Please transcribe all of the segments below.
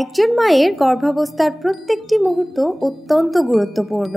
একজন মায়ের গর্ভাবস্থার প্রত্যেকটি মুহূর্ত অত্যন্ত গুরুত্বপূর্ণ।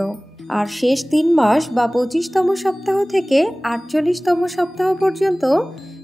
আর শেষ তিন মাস বা পঁচিশতম সপ্তাহ থেকে আটচল্লিশতম সপ্তাহ পর্যন্ত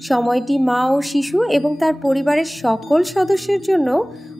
সময়টি মা ও শিশু এবং তার পরিবারের সকল সদস্যের জন্য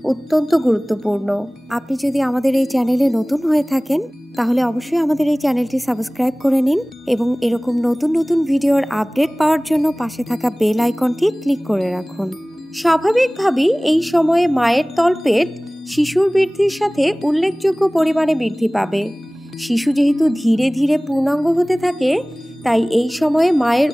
অত্যন্ত গুরুত্বপূর্ণ। আপনি যদি আমাদের এই চ্যানেলে নতুন হয়ে থাকেন, তাহলে অবশ্যই আমাদের এই চ্যানেলটি সাবস্ক্রাইব করে নিন এবং এরকম নতুন নতুন ভিডিওর আপডেট পাওয়ার জন্য পাশে থাকা বেল আইকনটি ক্লিক করে রাখুন। স্বাভাবিকভাবেই এই সময়ে মায়ের তলপেট শিশুর বৃদ্ধির সাথে উল্লেখযোগ্য পরিমাণে বৃদ্ধি পাবে। শিশু যেহেতু ধীরে ধীরে পূর্ণাঙ্গ হতে থাকে, তাই এই সময়ে মায়ের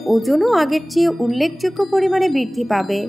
ওজনও আগের চেয়ে উল্লেখযোগ্য পরিমাণে বৃদ্ধি পাবে।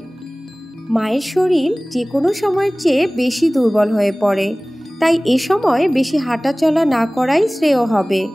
মায়ের শরীর যে কোনো সময়ের চেয়ে বেশি দুর্বল হয়ে পড়ে, তাই এ সময় বেশি হাঁটাচলা না করাই শ্রেয় হবে।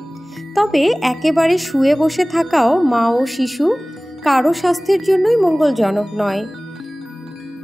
তবে একেবারে শুয়ে বসে থাকাও মা ও শিশু কারও স্বাস্থ্যের জন্যই মঙ্গলজনক নয়।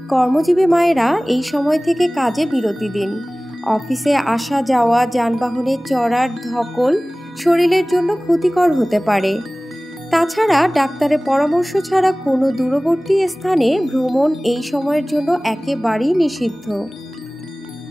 কর্মজীবী মায়েরা এই সময় থেকে কাজে বিরতি দিন। অফিসে আসা যাওয়া, যানবাহনে চড়ার ধকল শরীরের জন্য ক্ষতিকর হতে পারে। তাছাড়া ডাক্তারের পরামর্শ ছাড়া কোনো দূরবর্তী স্থানে ভ্রমণ এই সময়ের জন্য একেবারেই নিষিদ্ধ।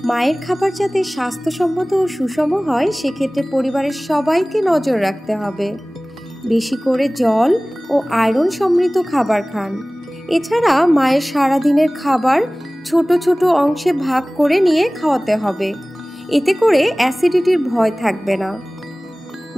মায়ের খাবার যাতে স্বাস্থ্যসম্মত ও সুষম হয়, সেক্ষেত্রে পরিবারের সবাইকে নজর রাখতে হবে। বেশি করে জল ও আয়রন সমৃদ্ধ খাবার খান। এছাড়া মায়ের সারাদিনের খাবার ছোট ছোট অংশে ভাগ করে নিয়ে খাওয়াতে হবে। এতে করে অ্যাসিডিটির ভয় থাকবে না।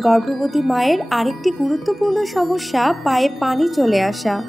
গর্ভবতী মায়ের আরেকটি গুরুত্বপূর্ণ সমস্যা পায়ে পানি চলে আসা।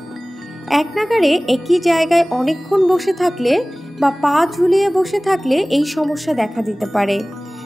এক নাগারে একই জায়গায় অনেকক্ষণ বসে থাকলে বা পা ঝুলিয়ে বসে থাকলে এই সমস্যা দেখা দিতে পারে।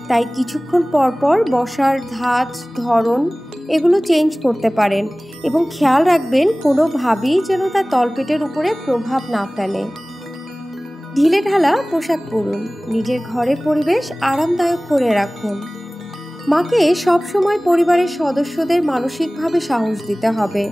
তাই কিছুক্ষণ পরপর বসার ধাঁচ, ধরন এগুলো চেঞ্জ করতে পারেন এবং খেয়াল রাখবেন কোনোভাবেই যেন তার তলপেটের উপরে প্রভাব না ফেলে। ঢিলে ঢালা পোশাক পরুন, নিজের ঘরের পরিবেশ আরামদায়ক করে রাখুন। মাকে সবসময় পরিবারের সদস্যদের মানসিকভাবে সাহস দিতে হবে।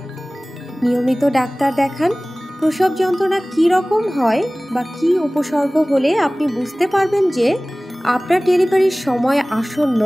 নিয়মিত ডাক্তার দেখান প্রসব যন্ত্রণা কী রকম হয় বা কী উপসর্গ হলে আপনি বুঝতে পারবেন যে আপনার ডেলিভারির সময় আসন্ন,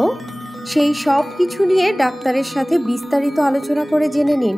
সেই সব কিছু নিয়ে ডাক্তারের সাথে বিস্তারিত আলোচনা করে জেনে নিন।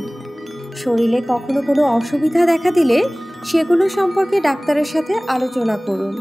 শরীরে কখনো কোনো অসুবিধা দেখা দিলে সেগুলো সম্পর্কে ডাক্তারের সাথে আলোচনা করুন।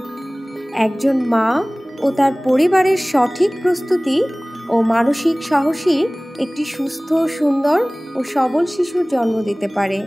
একজন মা ও তার পরিবারের সঠিক প্রস্তুতি ও মানসিক সাহসী একটি সুস্থ, সুন্দর ও সবল শিশুর জন্ম দিতে পারে।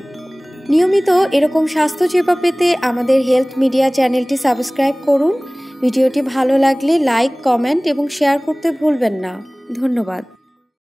নিয়মিত এরকম স্বাস্থ্য চেপা পেতে আমাদের হেলথ মিডিয়া চ্যানেলটি সাবস্ক্রাইব করুন। ভিডিওটি ভালো লাগলে লাইক, কমেন্ট এবং শেয়ার করতে ভুলবেন না। ধন্যবাদ।